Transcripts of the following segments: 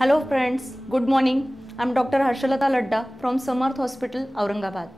Hello friends, good morning. I'm Dr. Harshlata Ladda from Samarth Hospital, Aurangabad.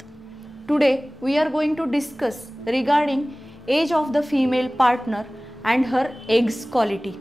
Today we are going to discuss regarding age of the female partner and her eggs quality.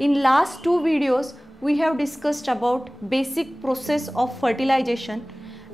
In last two videos we have discussed about basic process of fertilization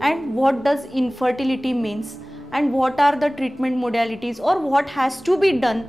and what does infertility means and what are the treatment modalities or what has to be done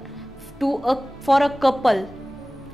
to a, for a couple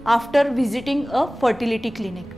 after visiting a fertility clinic.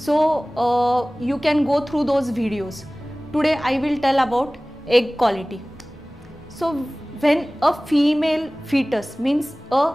So uh, you can go through those videos. Today I will tell about egg quality. So when a female fetus means a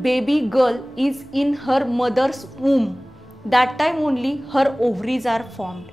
baby girl is in her mother's womb, that time only her ovaries are formed.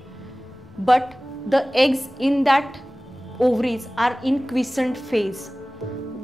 But the eggs in that ovaries are in quiescent phase.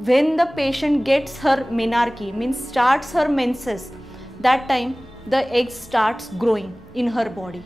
When the patient gets her menarche means starts her menses, that time the egg starts growing in her body.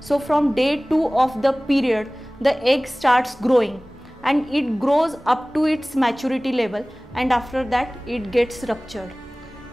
So from day 2 of the period the egg starts growing and it grows up to its maturity level and after that it gets ruptured.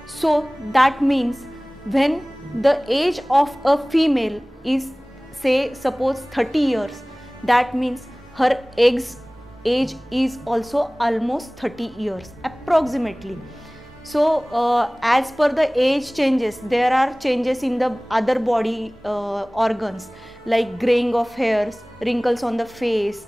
So that means when the age of a female is say suppose 30 years that means her eggs age is also almost 30 years approximately so uh, as per the age changes there are changes in the other body uh, organs like graying of hairs wrinkles on the face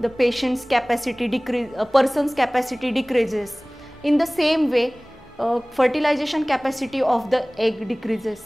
the patient's capacity decrease a person's capacity decreases. In the same way uh, fertilization capacity of the egg decreases.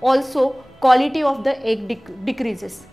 Also quality of the egg dec- decreases.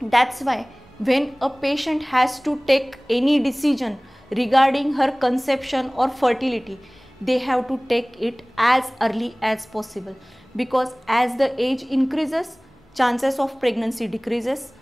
That's why when a patient has to take any decision regarding her conception or fertility they have to take it as early as possible. Because as the age increases chances of pregnancy decreases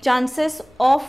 chances of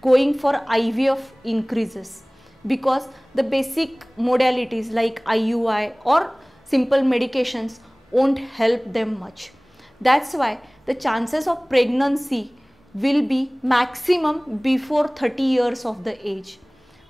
going for ivf increases. Because the basic modalities like iui or simple medications won't help them much. That's why the chances of pregnancy will be maximum before 30 years of the age.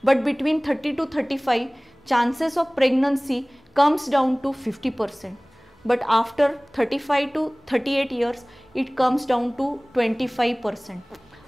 But between 30 to 35 chances of pregnancy comes down to 50 percent. But after 35 to 38 years it comes down to 25 percent.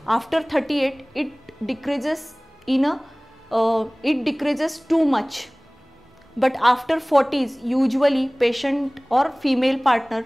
After 38 it decreases in a uh, it decreases too much. But after 40s usually patient or female partner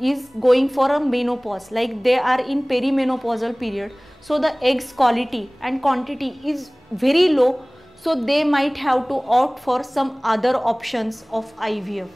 is going for a menopause like they are in perimenopausal period. So the eggs quality and quantity is very low so they might have to opt for some other options of IVF.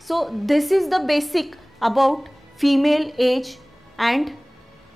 So this is the basic about female age and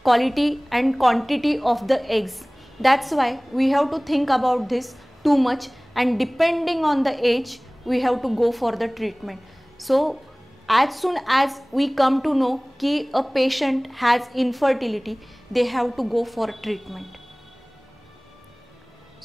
quality and quantity of the eggs. That's why we have to think about this too much and depending on the age we have to go for the treatment. So as soon as we come to know कि a patient has infertility they have to go for treatment.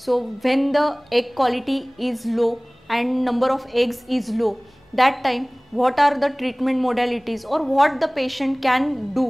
So when the egg quality is low and number of eggs is low that time what are the treatment modalities or what the patient can do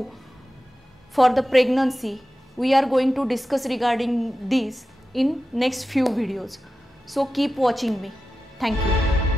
for the pregnancy we are going to discuss regarding these in next few videos. So keep watching me. Thank you.